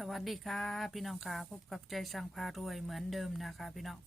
สวัสดีค่ะ พี่น้องค่ะพบกับใจสั่งพารวยเหมือนเดิมนะคะ พี่น้อง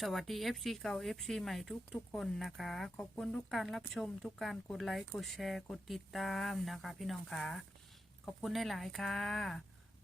สวัสดี FC เก่า FC ใหม่ทุกทุกคนนะคะ ขอบคุณทุกการรับชม ทุกการกดไลค์กดแชร์กดติดตามนะคะ พี่น้องค่ะขอบคุณได้หลายๆค่ะ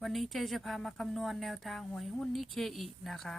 วันนี้เจจะพามาคำนวณแนวทางหวยหุ้นนิเคอินะคะ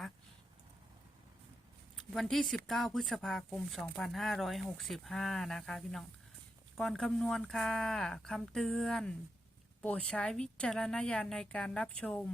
วันที่ 19 พฤษภาคม 2565 นะคะ พี่น้องก่อนคำนวณค่ะคำเตือน โปรดใช้วิจารณญาณในการรับชม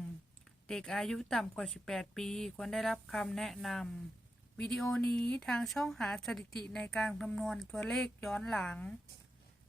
เด็กอายุต่ำกว่า 18 ปี ควรได้รับคำแนะนำ วิดีโอนี้ทางช่องหาสถิติในการคำนวณตัวเลขย้อนหลัง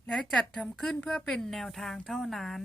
และจัดทำขึ้นเพื่อเป็นแนวทางเท่านั้น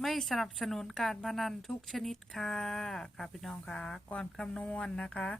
ไม่สนับสนุนการพนันทุกชนิดค่ะ ค่ะพี่น้องคะก่อนคำนวณนะคะ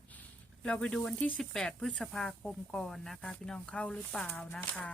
เราไปดูวันที่ 18 พฤษภาคมก่อนนะคะ พี่น้องเข้าหรือเปล่านะคะ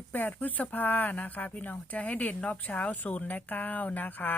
18 พฤษภานะคะ พี่น้องจะให้เด่นรอบเช้า 0 และ 9 นะคะ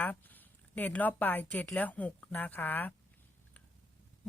เด่นรอบบ่าย 7 และ 6 นะคะ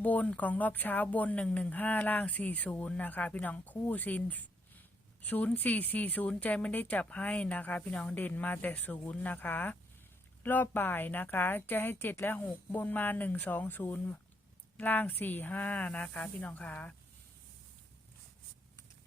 บนของรอบเช้าบน 115 ล่าง 40 นะคะ พี่น้องคู่ซิน0440 ใจไม่ได้จับให้นะคะ พี่น้องเด่นมาแต่ 0 นะคะ รอบบ่ายนะคะ จะให้ 7 และ 6 บนมา 120 ล่าง 45 นะคะ พี่น้องคะ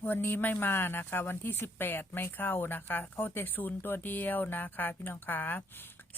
วันนี้ไม่มานะคะ วันที่ 18 ไม่เข้านะคะ เข้าแต่ศูนย์ตัวเดียวนะคะ พี่น้องคะ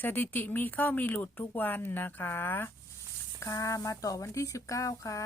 สถิติมีเข้ามีหลุดทุกวันนะคะ ค่ะมาต่อวันที่ 19 ค่ะ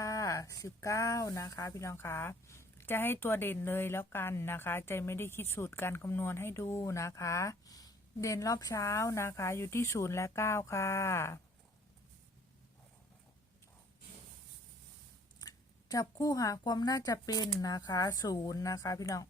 19 นะคะ พี่น้องคะจะให้ตัวเด่นเลยแล้วกันนะคะ ใจไม่ได้คิดสูตรการคำนวณให้ดูนะคะ เด่นรอบเช้านะคะ อยู่ที่0และ9ค่ะ จับคู่หาความน่าจะเป็นนะคะศูนย์นะคะพี่น้อง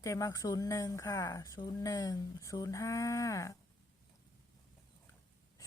เจมักศูนย์หนึ่งค่ะศูนย์หนึ่งศูนย์ห้า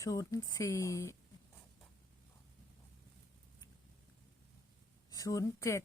ศูนย์สี่ศูนย์เจ็ด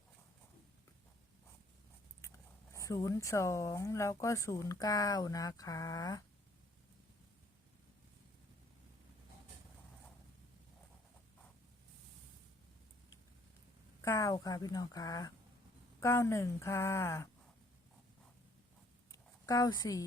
ศูนย์สองแล้วก็ศูนย์เก้านะคะ เก้าค่ะพี่น้องคะเก้าหนึ่งค่ะเก้าสี่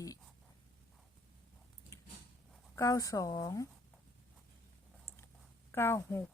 เก้าสองเก้าหก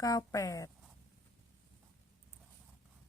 เก้าแปด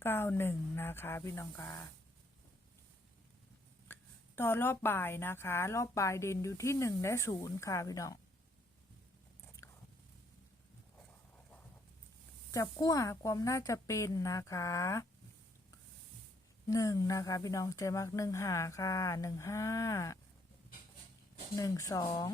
เก้าหนึ่งนะคะพี่น้องคะตอนรอบบ่ายนะคะ รอบบ่ายเด่นอยู่ที่หนึ่งและศูนย์ค่ะพี่น้อง จับคู่หาความน่าจะเป็นนะคะหนึ่งนะคะพี่น้องใจมักหนึ่งหาค่ะหนึ่งห้าหนึ่งสอง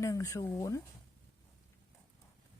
หนึ่งศูนย์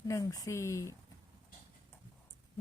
หนึ่งสี่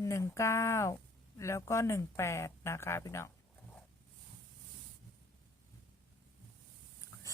หนึ่งเก้าแล้วก็หนึ่งแปดนะคะพี่น้อง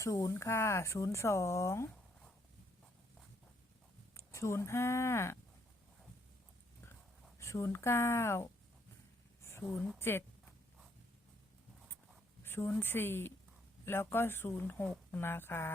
ศูนย์ค่ะศูนย์สอง ศูนย์ห้าศูนย์เก้าศูนย์เจ็ดศูนย์สี่แล้วก็ศูนย์หกนะคะ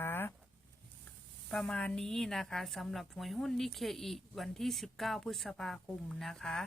ประมาณนี้นะคะสำหรับหวยหุ้นนิเคอิวันที่19พฤษภาคมนะคะ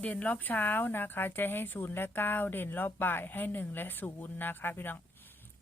เด่นรอบเช้านะคะ จะให้0และ9เด่นรอบบ่ายให้1และ0นะคะพี่น้อง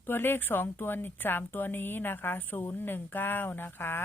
ตัวเลข2ตัว3ตัวนี้นะคะ0 1 9นะคะ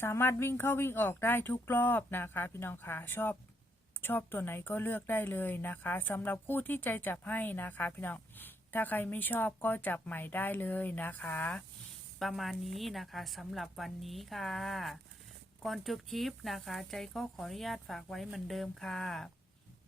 สามารถวิ่งเข้าวิ่งออกได้ทุกรอบนะคะ พี่น้องคะชอบชอบตัวไหนก็เลือกได้เลยนะคะสำหรับคู่ที่ใจจับให้นะคะ พี่น้องถ้าใครไม่ชอบก็จับใหม่ได้เลยนะคะ ประมาณนี้นะคะสำหรับวันนี้ค่ะ ก่อนจบคลิปนะคะ ใจก็ขออนุญาตฝากไว้เหมือนเดิมค่ะ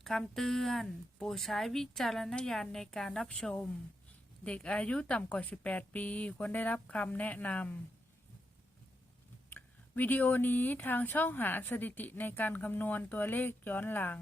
คำเตือนโปรดใช้วิจารณญาณในการรับชม เด็กอายุต่ำกว่า 18 ปี ควรได้รับคำแนะนำ วิดีโอนี้ทางช่องหาสถิติในการคำนวณตัวเลขย้อนหลัง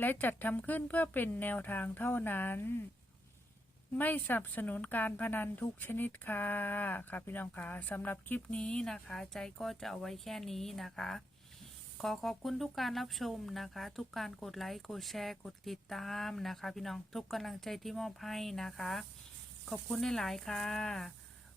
และจัดทำขึ้นเพื่อเป็นแนวทางเท่านั้น ไม่สนับสนุนการพนันทุกชนิดค่ะค่ะพี่น้องคะสำหรับคลิปนี้นะคะ ใจก็จะเอาไว้แค่นี้นะคะ ขอขอบคุณทุกการรับชมนะคะ ทุกการกดไลค์กดแชร์กดติดตามนะคะ พี่น้องทุกกำลังใจที่มอบให้นะคะ ขอบคุณหลายๆค่ะ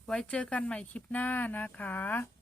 ไว้เจอกันใหม่คลิปหน้านะคะ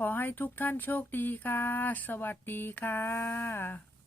ขอให้ทุกท่านโชคดีค่ะ สวัสดีค่ะ